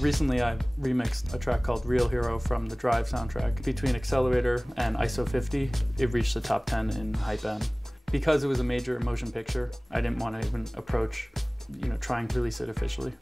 Recently, I remixed a track called Real Hero from the Drive soundtrack. Between Accelerator and ISO 50, it reached the top 10 in HypeM Because it was a major motion picture, I didn't want to even approach, you know, trying to release it officially.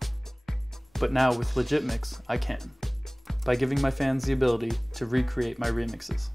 But now with Legitmix, I can, by giving my fans the ability to recreate my remixes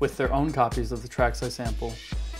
with their own copies of the tracks I sample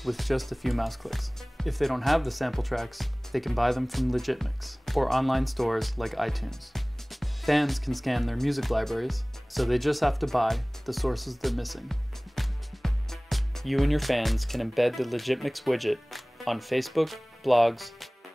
with just a few mouse clicks. If they don't have the sample tracks, they can buy them from Legitmix or online stores like iTunes. Fans can scan their music libraries, so they just have to buy the sources they're missing. You and your fans can embed the Legitmix widget on Facebook, blogs,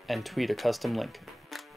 and tweet a custom link.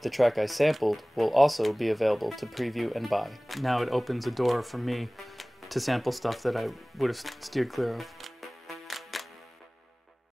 The track I sampled will also be available to preview and buy. Now it opens a door for me to sample stuff that I would have steered clear of.